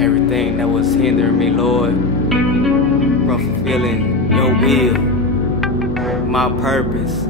Everything that was hindering me, Lord, from fulfilling your will, my purpose,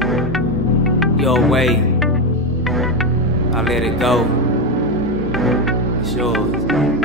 your way. I let it go. It's yours.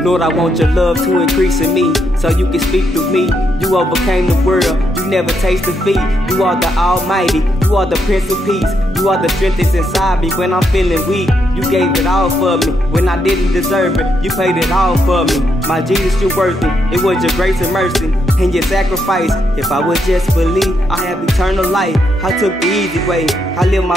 Lord, I want your love to increase in me so you can speak through me. You overcame the world, you never tasted defeat. You are the Almighty, you are the Prince of Peace. You are the strength that's inside me when I'm feeling weak. You gave it all for me when I didn't deserve it. You paid it all for me. My Jesus, you're worth it. It was your grace and mercy and your sacrifice. If I would just believe, I have eternal life. I took the easy way. I lived my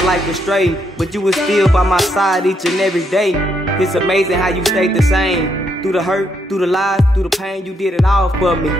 life astray, but you were still by my side each and every day. It's amazing how you stayed the same. Through the hurt, through the lies, through the pain, you did it all for me.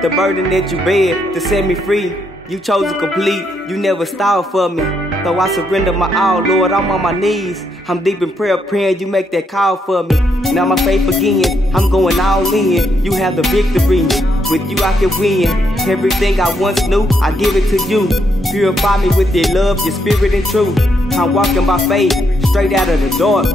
The burden that you bear to set me free, you chose to complete. You never stalled for me. Though I surrender my all, Lord, I'm on my knees. I'm deep in prayer, praying you make that call for me. Now my faith begins, I'm going all in. You have the victory. With you, I can win. Everything I once knew, I give it to you. Purify me with your love, your spirit, and truth. I'm walking by faith, straight out of the dark.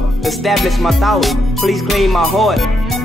Establish my thoughts, please clean my heart.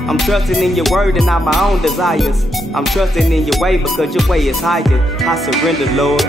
I'm trusting in your word and not my own desires. I'm trusting in your way because your way is higher. I surrender, Lord.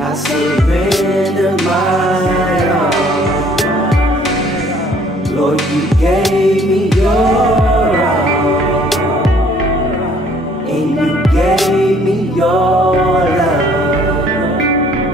I surrender my all. Lord, you gave me your all. And you gave me your love.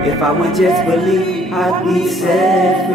If I would just believe, I'd be set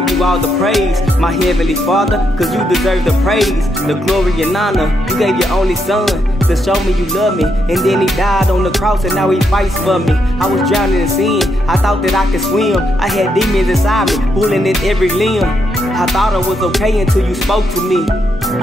give you all the praise, my heavenly Father, cause you deserve the praise, the glory and honor. You gave your only son to show me you love me. And then he died on the cross and now he fights for me. I was drowning in sin, I thought that I could swim. I had demons inside me, pulling at every limb. I thought I was okay until you spoke to me.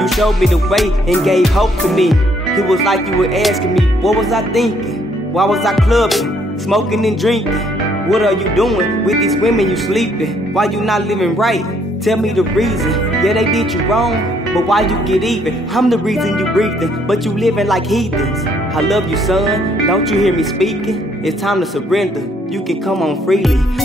You showed me the way and gave hope to me. It was like you were asking me, what was I thinking? Why was I clubbing, smoking and drinking? What are you doing with these women you sleeping? Why you not living right? Tell me the reason. Yeah, they did you wrong, but why you get even? I'm the reason you breathing, but you living like heathens. I love you, son. Don't you hear me speaking? It's time to surrender. You can come on freely.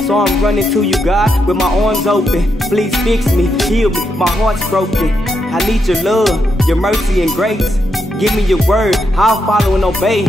So I'm running to you, God, with my arms open. Please fix me, heal me. My heart's broken. I need your love, your mercy and grace. Give me your word, I'll follow and obey.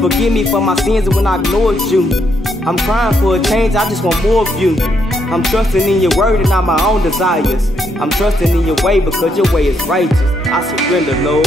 Forgive me for my sins when I ignored you. I'm crying for a change, I just want more of you. I'm trusting in your word and not my own desires. I'm trusting in your way because your way is righteous. I surrender, Lord.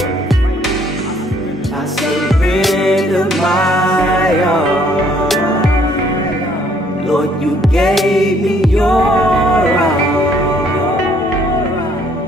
I surrender my all. Lord, you gave me your all.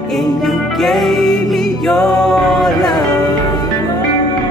And you gave me your love.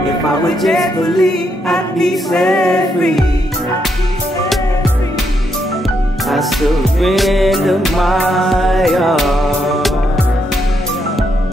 If I would just believe, I'd be set free. I surrender my all.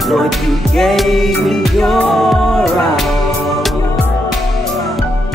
Lord, you gave me your all.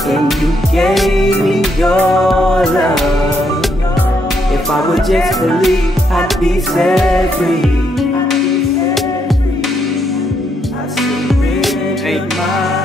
And you gave me your love. If I would just believe, I'd be set free. I surrender my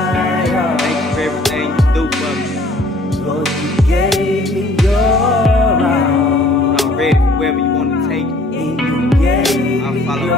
your.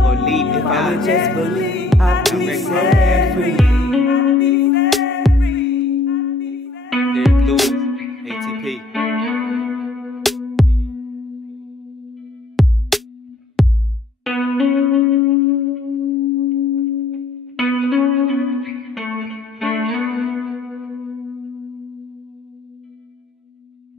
Lord, lead If I would just believe, I'd be set free. Derrick Lewis, ATP.